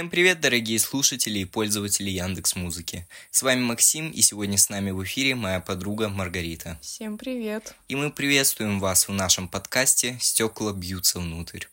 Всем привет, дорогие слушатели и пользователи Яндекс Музыки. С вами Максим, и сегодня с нами в эфире моя подруга Маргарита. Всем привет. И мы приветствуем вас в нашем подкасте «Стекла бьются внутрь».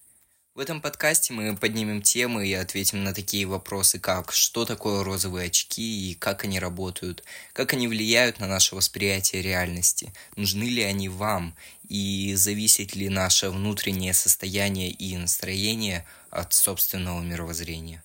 В этом подкасте мы поднимем темы и ответим на такие вопросы, как что такое розовые очки и как они работают, как они влияют на наше восприятие реальности, нужны ли они вам и зависит ли наше внутреннее состояние и настроение от собственного мировоззрения.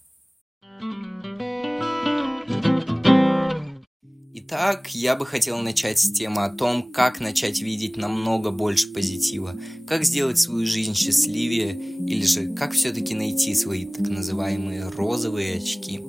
Итак, я бы хотел начать с темы о том, как начать видеть намного больше позитива, как сделать свою жизнь счастливее, или же как все-таки найти свои так называемые розовые очки.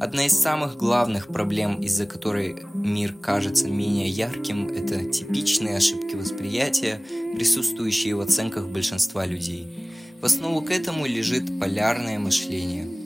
Одна из самых главных проблем, из-за которой мир кажется менее ярким, это типичные ошибки восприятия, присутствующие в оценках большинства людей. В основу к этому лежит полярное мышление.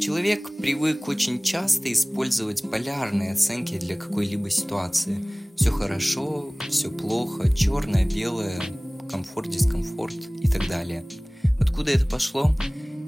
Человек привык очень часто использовать полярные оценки для какой-либо ситуации. Все хорошо, все плохо, черное, белое, комфорт, дискомфорт и так далее. Откуда это пошло?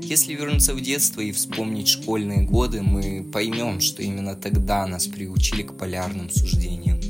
Если вернуться в детство и вспомнить школьные годы, мы поймем, что именно тогда нас приучили к полярным суждениям.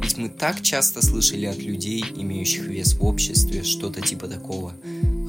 Ведь мы так часто слышали от людей, имеющих вес в обществе, что-то типа такого –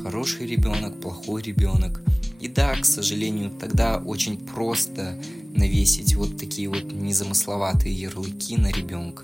хороший ребенок, плохой ребенок. И да, к сожалению, тогда очень просто навесить вот такие вот незамысловатые ярлыки на ребенка.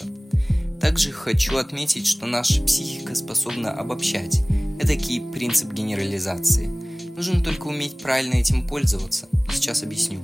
Также хочу отметить, что наша психика способна обобщать. Это такой принцип генерализации. Нужно только уметь правильно этим пользоваться. Сейчас объясню.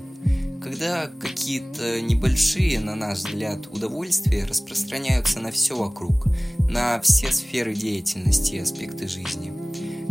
Когда какие-то небольшие, на наш взгляд, удовольствия распространяются на все вокруг, на все сферы деятельности и аспекты жизни –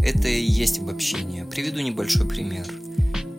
это и есть обобщение. Приведу небольшой пример.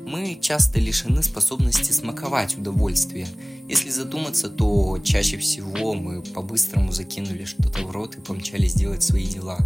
Мы часто лишены способности смаковать удовольствие. Если задуматься, то чаще всего мы по-быстрому закинули что-то в рот и помчались делать свои дела.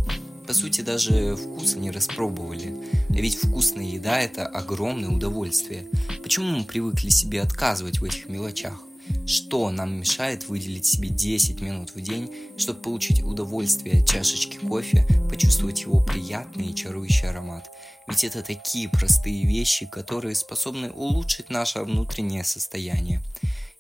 По сути, даже вкусы не распробовали. А ведь вкусная еда – это огромное удовольствие. Почему мы привыкли себе отказывать в этих мелочах? Что нам мешает выделить себе 10 минут в день, чтобы получить удовольствие от чашечки кофе, почувствовать его приятный и чарующий аромат? Ведь это такие простые вещи, которые способны улучшить наше внутреннее состояние.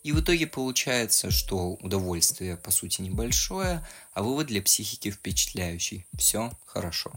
И в итоге получается, что удовольствие по сути небольшое, а вывод для психики впечатляющий. Все хорошо.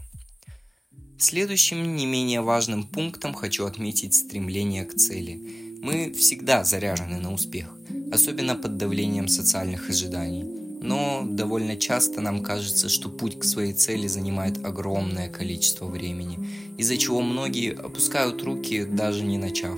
Следующим не менее важным пунктом хочу отметить стремление к цели. Мы всегда заряжены на успех, особенно под давлением социальных ожиданий. Но довольно часто нам кажется, что путь к своей цели занимает огромное количество времени, из-за чего многие опускают руки, даже не начав.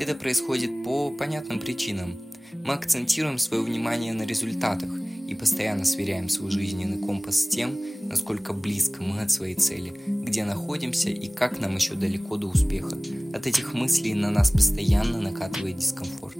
Это происходит по понятным причинам. Мы акцентируем свое внимание на результатах и постоянно сверяем свой жизненный компас с тем, насколько близко мы от своей цели, где находимся и как нам еще далеко до успеха. От этих мыслей на нас постоянно накатывает дискомфорт.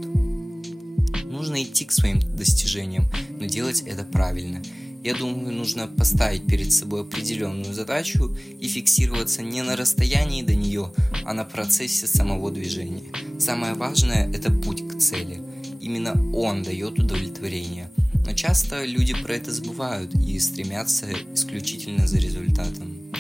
Нужно идти к своим достижениям, но делать это правильно. Я думаю, нужно поставить перед собой определенную задачу и фиксироваться не на расстоянии до нее, а на процессе самого движения. Самое важное – это путь к цели. Именно он дает удовлетворение – но часто люди про это забывают и стремятся исключительно за результатом.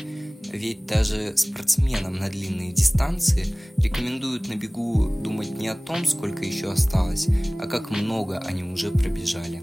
Ведь даже спортсменам на длинные дистанции рекомендуют на бегу думать не о том, сколько еще осталось, а как много они уже пробежали.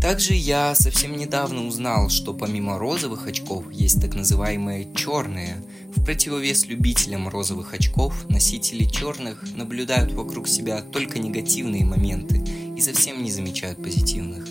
Также я совсем недавно узнал, что помимо розовых очков есть так называемые черные. В противовес любителям розовых очков, носители черных наблюдают вокруг себя только негативные моменты и совсем не замечают позитивных.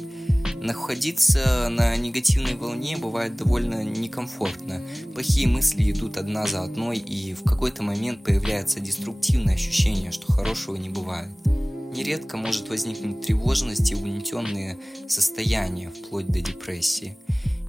Находиться на негативной волне бывает довольно некомфортно. Плохие мысли идут одна за одной, и в какой-то момент появляется деструктивное ощущение, что хорошего не бывает. Нередко может возникнуть тревожность и угнетенные состояния, вплоть до депрессии.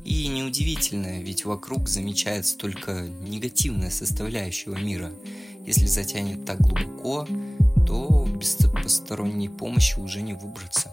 И неудивительно, ведь вокруг замечается только негативная составляющего мира. Если затянет так глубоко, то без посторонней помощи уже не выбраться.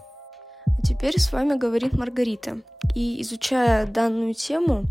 А теперь с вами говорит Маргарита. И изучая данную тему,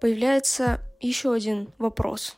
появляется еще один вопрос.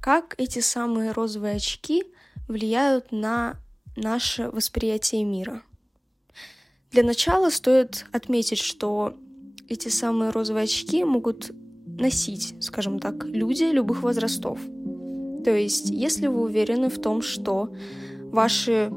Как эти самые розовые очки влияют на наше восприятие мира? Для начала стоит отметить, что эти самые розовые очки могут носить, скажем так, люди любых возрастов – То есть, если вы уверены в том, что ваши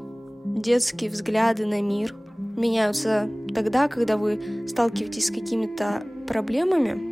детские взгляды на мир меняются тогда, когда вы сталкиваетесь с какими-то проблемами,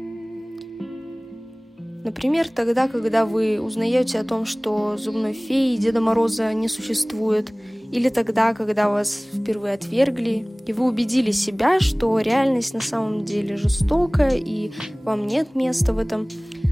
Например, тогда, когда вы узнаете о том, что зубной феи и Деда Мороза не существует, или тогда, когда вас впервые отвергли, и вы убедили себя, что реальность на самом деле жестокая, и вам нет места в этом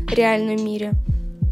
реальном мире,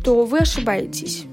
то вы ошибаетесь.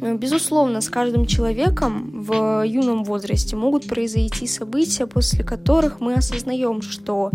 Безусловно, с каждым человеком в юном возрасте могут произойти события, после которых мы осознаем, что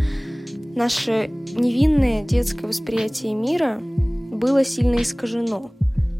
наше невинное детское восприятие мира было сильно искажено,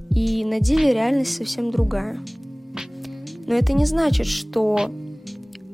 и на деле реальность совсем другая. Но это не значит, что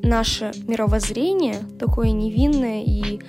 наше мировоззрение, такое невинное и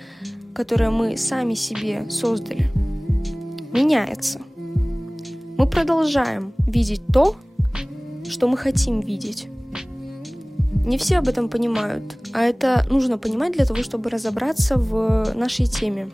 которое мы сами себе создали, меняется. Мы продолжаем видеть то, что мы хотим видеть. Не все об этом понимают, а это нужно понимать для того, чтобы разобраться в нашей теме.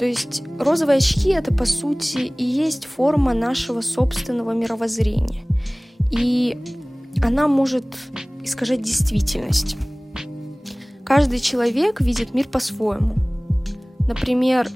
То есть розовые очки это по сути и есть форма нашего собственного мировоззрения. И она может искажать действительность. Каждый человек видит мир по-своему. Например,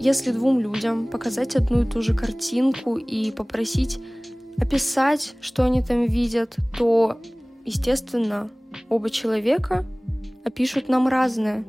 если двум людям показать одну и ту же картинку и попросить описать, что они там видят, то, естественно, оба человека опишут нам разное.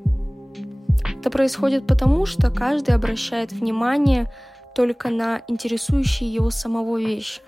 Это происходит потому, что каждый обращает внимание только на интересующие его самого вещи.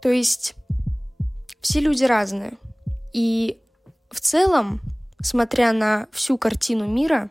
То есть все люди разные. И в целом, смотря на всю картину мира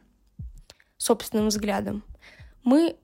собственным взглядом, мы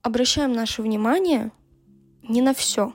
обращаем наше внимание не на все,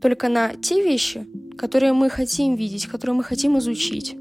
только на те вещи, которые мы хотим видеть, которые мы хотим изучить.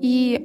И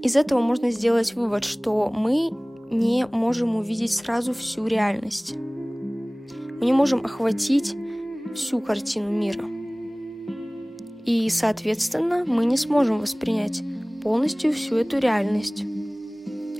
из этого можно сделать вывод, что мы не можем увидеть сразу всю реальность. Мы не можем охватить всю картину мира. И, соответственно, мы не сможем воспринять полностью всю эту реальность.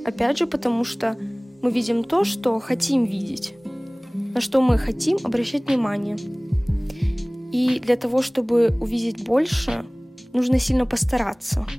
Опять же, потому что мы видим то, что хотим видеть, на что мы хотим обращать внимание. И для того, чтобы увидеть больше, нужно сильно постараться –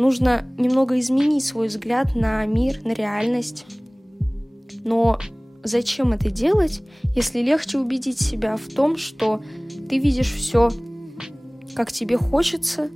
Нужно немного изменить свой взгляд на мир, на реальность. Но зачем это делать, если легче убедить себя в том, что ты видишь все, как тебе хочется,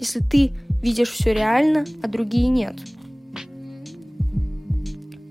если ты видишь все реально, а другие нет.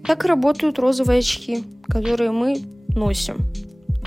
Так работают розовые очки, которые мы носим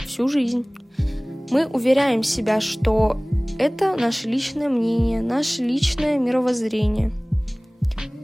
всю жизнь. Мы уверяем себя, что это наше личное мнение, наше личное мировоззрение.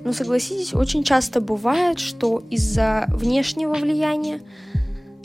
Но согласитесь, очень часто бывает, что из-за внешнего влияния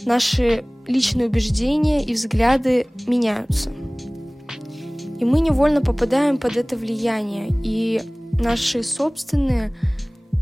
наши личные убеждения и взгляды меняются. И мы невольно попадаем под это влияние, и наши собственные,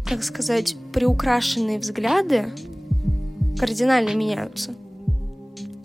так сказать, приукрашенные взгляды кардинально меняются.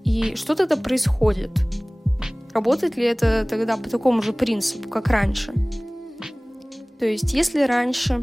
И что тогда происходит? Работает ли это тогда по такому же принципу, как раньше? То есть, если раньше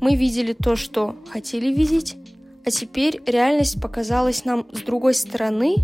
мы видели то, что хотели видеть, а теперь реальность показалась нам с другой стороны,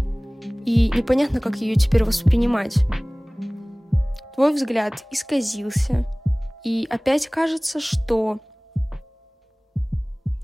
и непонятно, как ее теперь воспринимать. Твой взгляд исказился, и опять кажется, что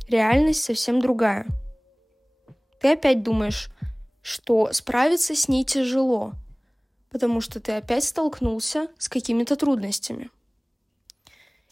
реальность совсем другая. Ты опять думаешь, что справиться с ней тяжело – потому что ты опять столкнулся с какими-то трудностями.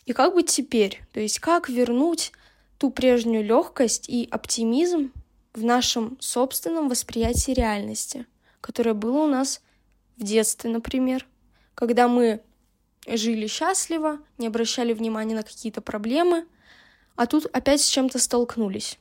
И как быть теперь? То есть как вернуть ту прежнюю легкость и оптимизм в нашем собственном восприятии реальности, которое было у нас в детстве, например, когда мы жили счастливо, не обращали внимания на какие-то проблемы, а тут опять с чем-то столкнулись.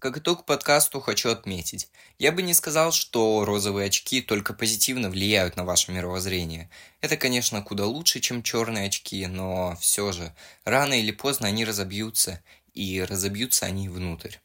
Как итог подкасту хочу отметить. Я бы не сказал, что розовые очки только позитивно влияют на ваше мировоззрение. Это, конечно, куда лучше, чем черные очки, но все же, рано или поздно они разобьются, и разобьются они внутрь.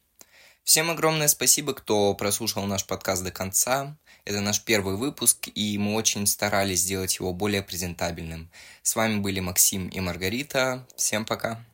Всем огромное спасибо, кто прослушал наш подкаст до конца. Это наш первый выпуск, и мы очень старались сделать его более презентабельным. С вами были Максим и Маргарита. Всем пока.